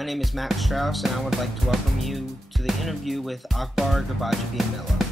my name is Matt Strauss, and I would like to welcome you to the interview with Akbar Gbaja-Biamila.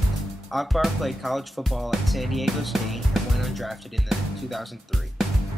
Akbar played college football at San Diego State and went undrafted in 2003.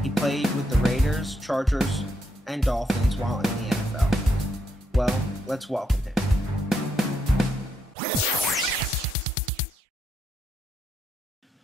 He played with the Raiders, Chargers, and Dolphins while in the NFL. Well, let's welcome him.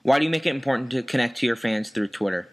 Why do you make it important to connect to your fans through Twitter?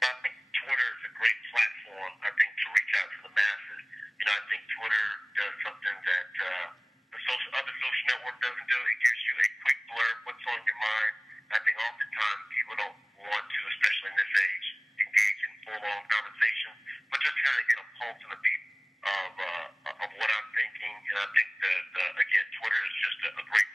I think Twitter is a great platform. I think to reach out to the masses. You know, I think Twitter does something that uh, the social other social network doesn't do. It gives you a quick blurb, what's on your mind. I think oftentimes people don't want to, especially in this age, engage in full-on conversation, but just kind of get a pulse and a beat of uh, of what I'm thinking. And I think that uh, again, Twitter is just a, a great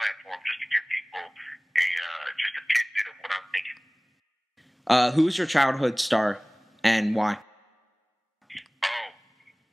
platform just to give people a uh, just a tidbit of what I'm thinking. Uh, who was your childhood star and why? Oh,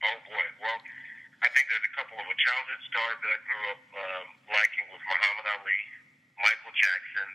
oh boy. Well, I think there's a couple of a childhood that I grew up um, liking Muhammad Ali, Michael Jackson,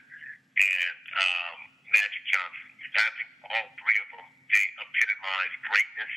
and um, Magic Johnson. I think all three of them they epitomize greatness.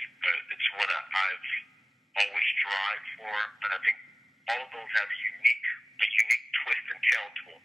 It's what I've always for, and I think all of those have a unique, a unique twist and tell to them.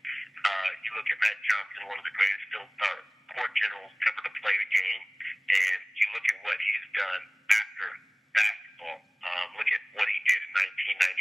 Uh, you look at Magic Johnson, one of the greatest still uh, court generals ever to play the game, and you look at what he's done after basketball. Um, look at what he did in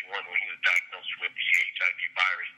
1991 when he was diagnosed with the HIV virus,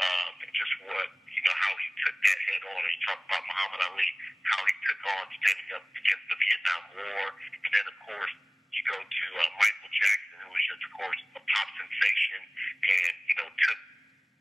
um, and just what you know how he took that head on. And you talk about Muhammad Ali, how he took on standing up against the Vietnam War, and then of course you go to uh, Michael Jackson, who was just of course a pop sensation, and you know took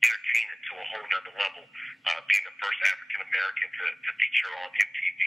entertainment to a whole nother level, uh, being the first African American to, to feature on MTV,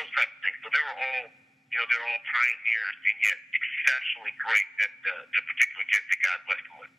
those type of things. So they were all, you know, they're all pioneers and yet exceptionally great at the, the particular gift that God blessed them with.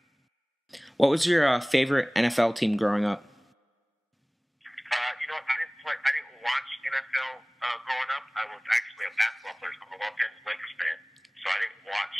What was your uh, favorite NFL team growing up? Uh, you know, I didn't play, I didn't watch NFL uh, growing up. I was actually a basketball player, so I'm a Los Angeles Lakers fan, so I didn't watch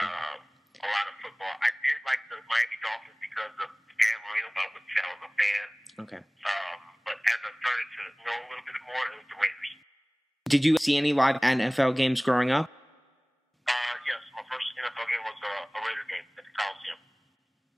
uh, a lot of football. I did like the Miami Dolphins because of Dan Marino, but I wouldn't say I was a fan. Okay. Um, but as I started to know a little bit more, it was the Raiders. Did you see any live NFL games growing up? Uh, yes, my first NFL game was a, a Raider game at the Coliseum.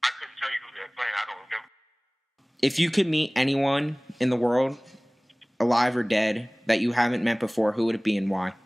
I couldn't tell you who they were playing. I don't remember. If you could meet anyone in the world, alive or dead, that you haven't met before, who would it be and why?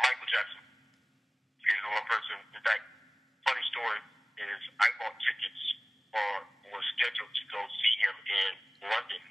Michael Jackson. He's the one person. In fact, funny story is I bought tickets or was scheduled to go see him in London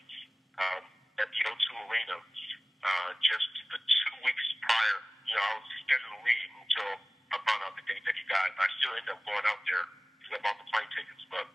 um, at the O2 Arena uh, just the two weeks prior. You know, I was scheduled to leave until I found out the date that he died. I still ended up going out there because I bought the plane tickets. But,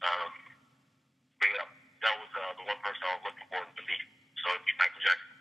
um, but yeah, that was uh, the one person I was looking forward to meet. So it'd be Michael Jackson.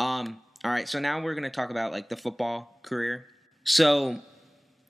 Um, all right, so now we're going to talk about like the football career. So,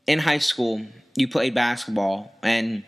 in high school, you played basketball, and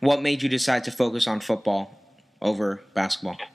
what made you decide to focus on football over basketball? Well,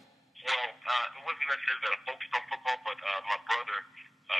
uh, it wasn't that I focused on football, but uh, my brother, uh,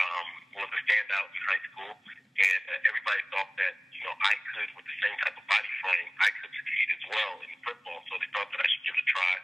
um, was a standout in high school, and everybody thought that, you know, I could, with the same type of body frame, I could succeed as well in football, so they thought that I should give it a try.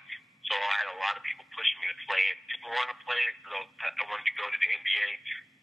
So I had a lot of people pushing me to play it. Didn't want to play it because I, I wanted to go to the NBA.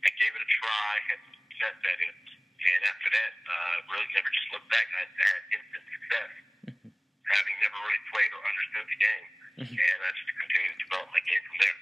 I gave it a try, had some success at it, and after that, uh, really never just looked back. I had instant success having never really played or understood the game. And I just continued to develop my game from there.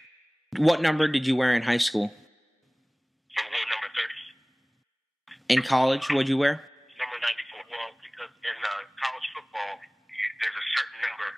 What number did you wear in high school? So rule number 30, In college, what'd you wear? number 94. Well, because in uh, college football, you, there's a certain number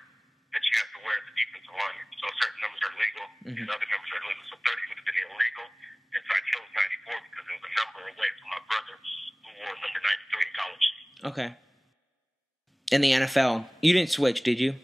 that you have to wear as a defensive lineman. So certain numbers are legal, and other numbers are illegal. So 30 would have been illegal. And so I chose 94 because it was a number away from my brother who wore number 93 in college. Okay. In the NFL, you didn't switch, did you?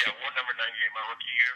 Yeah, I wore number 98 my rookie year.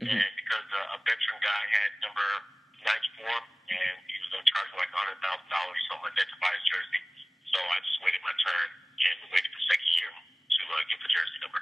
And because uh, a veteran guy had number 94, and he was going to charge me like $100,000, something like that, to buy his jersey. So I just waited my turn and waited for second year to uh, get the jersey number.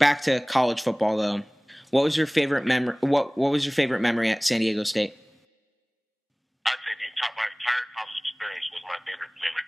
Back to college football, though. What was your favorite memory? What What was your favorite memory at San Diego State? I'd say the entire, my entire college experience was my favorite memory.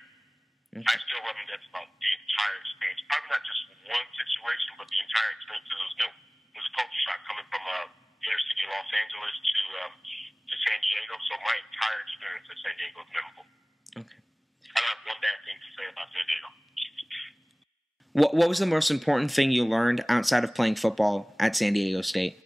I still reminisce about the entire experience. Probably not just one situation, but the entire experience. 'cause It was new. It was a culture shock coming from uh, inner city Los Angeles to um, to San say about San Diego. What What was the most important thing you learned outside of playing football at San Diego State?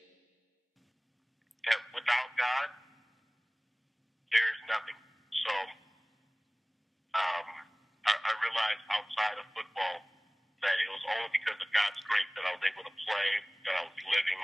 That without God, there's nothing. So um, I, I realized outside of football that it was only because of God's grace that I was able to play, that I was living,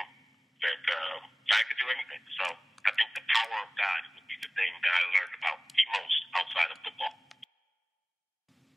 that um, I could do anything. So I think the power of God would be the thing that I learned about the most outside of football.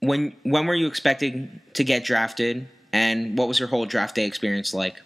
When When were you expecting to get drafted, and what was your whole draft day experience like?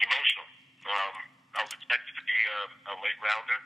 Emotional. Um, I was expected to be a, a late rounder,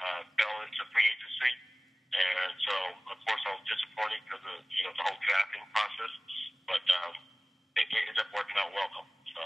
uh, fell into free agency, and so of course I was disappointed because of you know the whole drafting process. But um, it, it ended up working out well though. So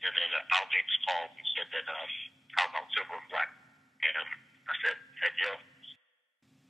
and then uh, Al Davis called and said that uh, how about silver and black, and I said, heck yeah.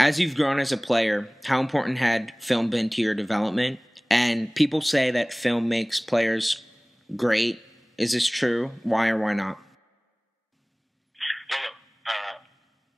As you've grown as a player, how important had film been to your development? And people say that film makes players great. Is this true? Why or why not? Well, look, uh,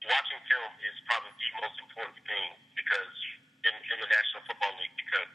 watching film is probably the most important thing because in, in the National Football League, because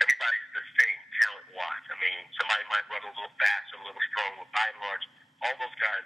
everybody's the same talent wise. I mean, somebody might run a little fast, a little strong, but by and large, all those guys,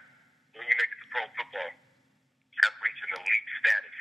when you make it to pro football, have reached an elite status.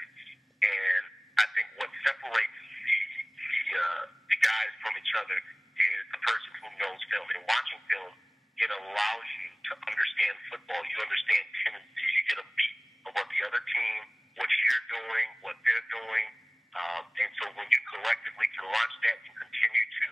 And I think what separates the the, uh, the guys from each other is the person who knows film. And watching film, it allows you to understand football. You understand tendencies. You get a beat of what the other team, what you're doing, what they're doing. Um, and so when you collectively can watch that and continue to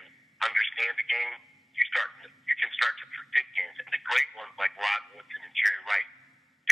understand the game, you start you can start to predict games. And the great ones like Rod Woodson and Jerry Wright,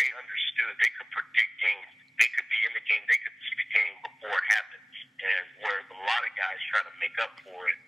they understood. They could predict games. They could be in the game. They could see the game before it happens. And whereas a lot of guys try to make up for it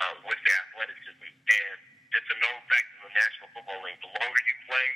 uh, with their athleticism. And it's a known fact in the National Football League. The longer you play,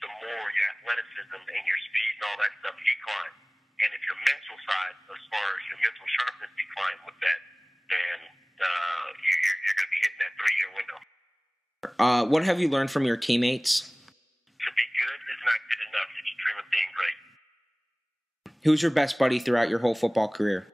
the more your athleticism and your speed and all that stuff decline. And if your mental side, as far as your mental sharpness decline with that, then uh, you- you're, you're going to be hitting that three-year window. Uh, what have you learned from your teammates? To be good is not good enough if you dream of being great. Who's your best buddy throughout your whole football career,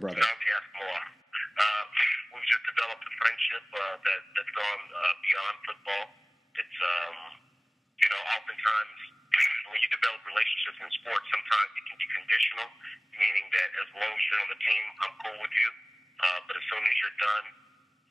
brother? Nnamdi Asomugha. Uh, we've just developed a friendship uh, that, that's gone uh, beyond football. It's, um, you know, oftentimes when you develop relationships in sports, sometimes it can be conditional, meaning that as long as you're on the team, I'm cool with you. Uh, but as soon as you're done,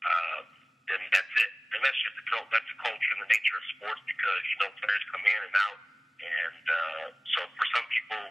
uh, then that's it. And that's just the cul- that's culture and the nature of sports because you know players come in and out, and uh, so for some people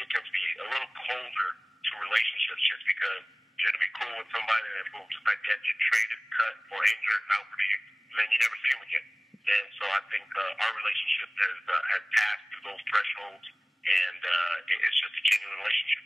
it tends to be a little colder to relationships just because you're gonna be cool with somebody and boom, just like that, get traded, cut, or injured, and out for the year, and then you never see them again. And so I think uh, our relationship has uh, has passed through those thresholds, and uh, it's just a genuine relationship.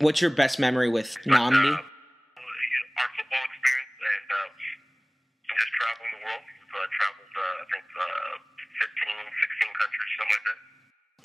What's your best memory with Nnamdi? uh, you know, our football experience and uh, just traveling the world. We've uh, traveled, uh, I think, uh, 15, 16 countries, something like that.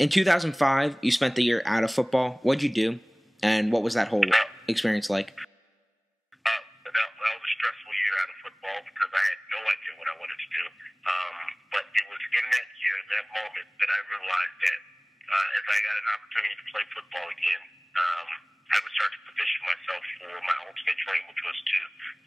In 2005, you spent the year out of football. What'd you do? And what was that whole experience like? Uh, that, that was a stressful year out of football because I had no idea what I wanted to do. Um, but it was in that year, that moment, that I realized that uh, I got an opportunity to play football again, um, I would start to position myself for my ultimate dream, which was to,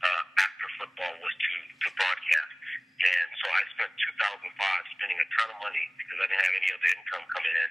uh, after football, was to, to broadcast. And so I spent 2005 spending a ton of money didn't have any other income coming in.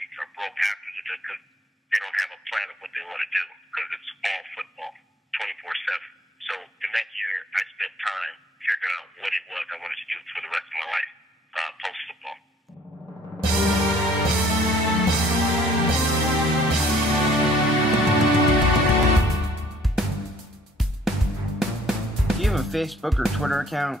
Facebook or Twitter account?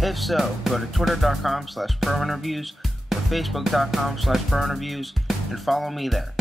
If so, go to twitter.com slash prointerviews or facebook.com slash prointerviews and follow me there.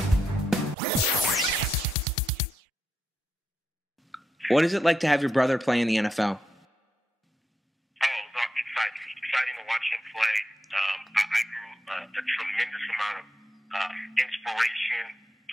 What is it like to have your brother play in the NFL? Oh, it exciting. Exciting to watch him play. Um, I, I grew uh, a tremendous amount of uh, inspiration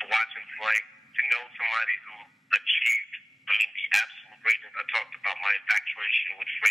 to watch him play. To know somebody who achieved, I mean, the absolute greatness. I talked about my infatuation with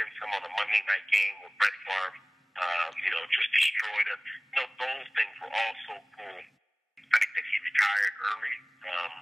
against him on a Monday night game with Brett Favre, uh, you know, just destroyed him. You know, those things were all so cool. I think that he retired early, um,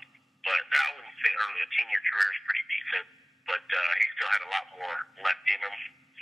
but I wouldn't say early. A ten-year career is pretty decent, but uh, he still had a lot more left in him.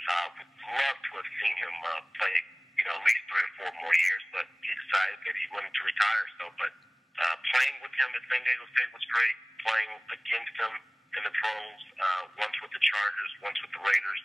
Uh, would love to have seen him uh, play, you know, at least three or four more years, but he decided that he wanted to retire. So, but uh, playing with him at San Diego State was great. Playing against him in the pros, uh, once with the Chargers, once with the Raiders,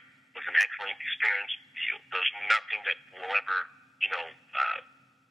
excellent experience. You, there's nothing that will ever, you know, uh,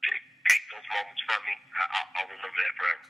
take, those moments from me. I, I'll remember that forever.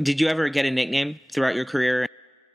Did you ever get a nickname throughout your career?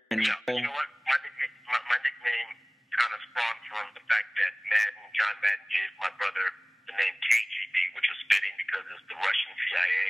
And yeah, you know what? My nickname, my, my nickname kind of spawned from the fact that Madden, John Madden gave my brother the name KGB, which was fitting because it's the Russian CIA.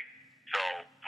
So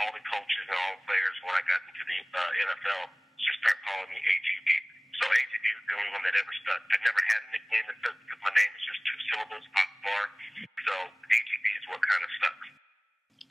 all the coaches and all the players, when I got into the uh, NFL, just start calling me AGB. So AGB is the only one that ever stuck. I never had a nickname that stuck because my name is just two syllables, Akbar. So AGB is what kind of stuck.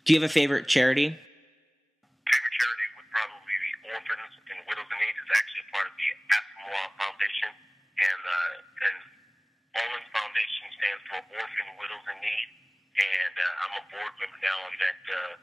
Do you have a favorite charity? Favorite charity would probably be Orphans and Widows in Need. It's actually a part of the Asomugha Foundation, and uh, and Owens Foundation stands for Orphan Widows in Need, and uh, I'm a board member now on that uh,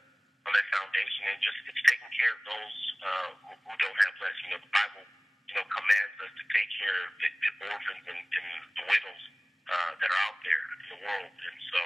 on that foundation, and just it's taking care of those uh, who, who don't have less. You know, the Bible, you know, commands us to take care of the, the orphans and, and the widows uh, that are out there in the world, and so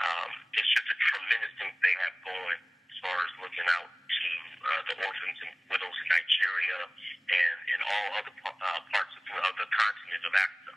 um, it's just a tremendous thing they have going as far as looking out to uh, the orphans and widows in Nigeria and in all other uh, parts of the, of the continent of Africa.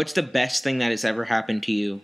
What's the best thing that has ever happened to you?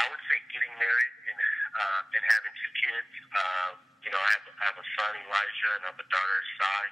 I would say getting married and uh, and having two kids. Uh, you know, I have, I have a son, Elijah, and I have a daughter, Sai.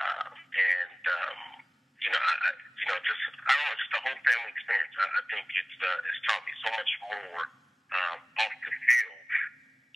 Uh, and um, you know, I, you know, just I don't know, just the whole family experience. I, I think it's uh, it's taught me so much more um, off the field.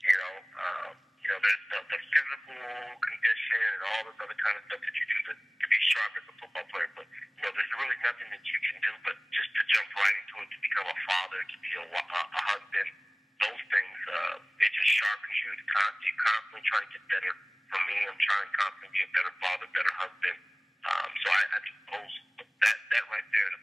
You know, uh, you know, there's the, the physical condition and all this other kind of stuff that you do to, to be sharp as a football player. But you know, there's really nothing that you can do but just to jump right into it, to become a father, to be a, a, a husband. Those things, uh, it just sharpens you. To con- you constantly try to get better. For me, I'm trying to constantly be a better father, better husband. Um, so I, I think those, that, that right there, the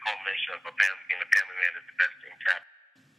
culmination of a family, being a family man is the best thing to happen.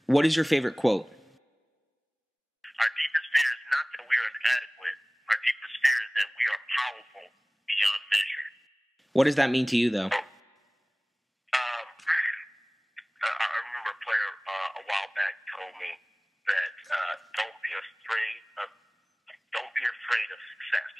What is your favorite quote? Our deepest fear is not that we are inadequate. Our deepest fear is that we are powerful beyond measure. What does that mean to you, though? Um, I I remember a player uh, a while back told me that uh, don't be afraid of don't be afraid of success.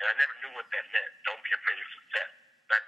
And I never knew what that meant. Don't be afraid of success. And I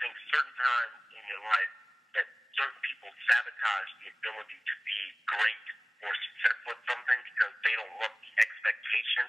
times in your life that certain people sabotage the ability to be great or successful at something because they don't want the expectation.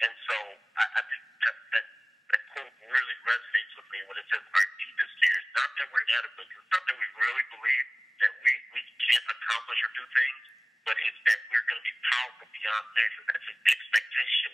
And so I, I think that, that that quote really resonates with me when it says our deepest fear is not that we're inadequate. It's not that we really believe that we, we can't accomplish or do things, but it's that we're going to be powerful beyond measure. That's an expectation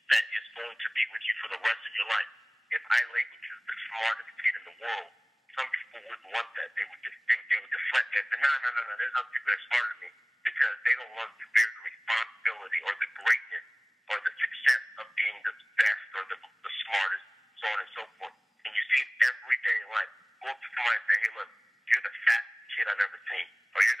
that is going to be with you for the rest of your life. If I labeled you the smartest kid in the world, some people wouldn't want that. They would just think they would deflect that. But no, no, no, no. There's other people that are smarter than me because they don't want to bear the responsibility or the greatness or the success of being the best or the, the smartest, so on and so forth. And you see it every day in life. Go up to somebody and say, hey, look, you're the fastest kid I've ever seen, or you're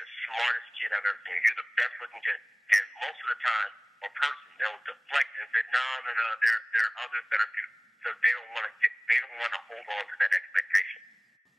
the smartest kid I've ever seen, or you're the best looking kid. And most of the time, a person, they'll deflect and say, no, no, no, there, there are others that are beautiful. So they don't want to get, they don't want to hold on to that expectation.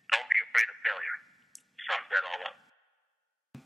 Don't be afraid of failure. Sums that all up.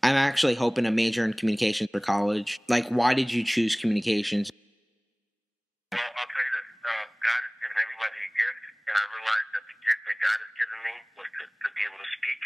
I'm actually hoping to major in communications for college. Like, why did you choose communications? Well, I'll tell you this. Uh, God has given everybody a gift, and I realized that the gift that God has given me was to, to be able to speak.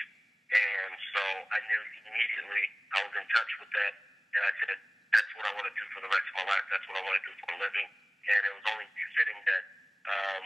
And so I knew immediately I was in touch with that, and I said, that's what I want to do for the rest of my life. That's what I want to do for a living. And it was only fitting that um,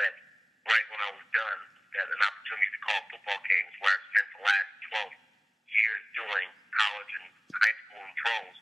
that right when I was done, that an opportunity to call football games where I spent the last 12 years doing college and high school and pros,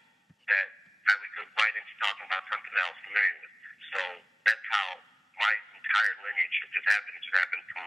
that I would go right into talking about something else familiar with. So that's how my entire lineage has just happened. It just happened from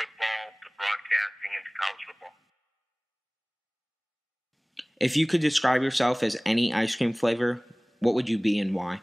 football to broadcasting into college football. If you could describe yourself as any ice cream flavor, what would you be and why?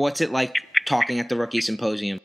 what's it like talking at the rookie symposium?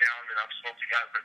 down and I've to guys like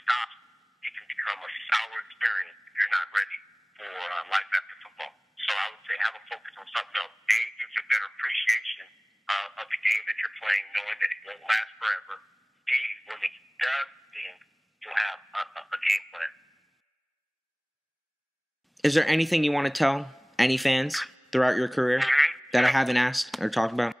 Is there anything you want to tell any fans throughout your career mm-hmm. that I haven't asked or talked about? If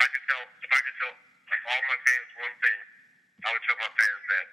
I could tell, all my fans one thing, I would tell my fans that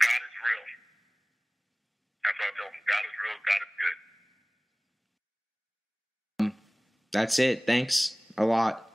God is real. That's I tell them. God is real. God is good. That's it. Thanks a lot.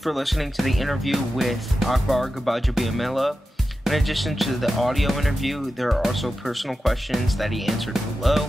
for listening to the interview with Akbar Gbaja-Biamila. In addition to the audio interview, there are also personal questions that he answered below.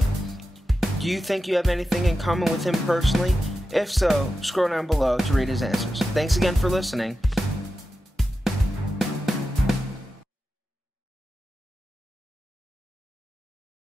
Do you think you have anything in common with him personally? If so, scroll down below to read his answers. Thanks again for listening.